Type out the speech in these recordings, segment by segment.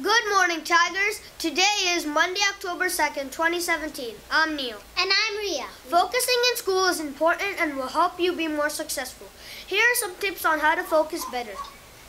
morning, Tigers. Today is Monday, October 2nd, 2017. I'm Neil. And I'm Ria. Focusing in school is important and will help you be more successful. Here are some tips on how to focus better.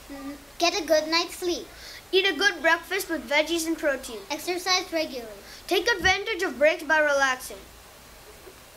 Mm, Get a good night's sleep. Eat a good breakfast with veggies and protein. Exercise regularly. Take advantage of breaks by relaxing.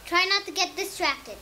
Try not to get distracted.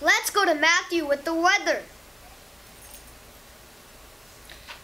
Let's go to Matthew with the weather.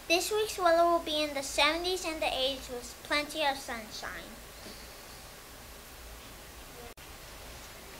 This week's weather will be in the 70s and the 80s with plenty of sunshine.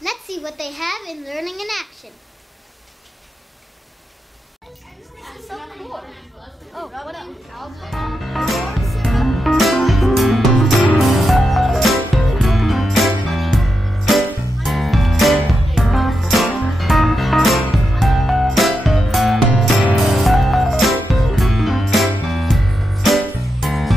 Let's see what they have in learning and action. So cool. Oh, what else?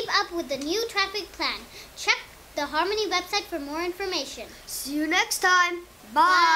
Keep up with the new traffic plan. Check the Harmony website for more information. See you next time. Bye. Bye.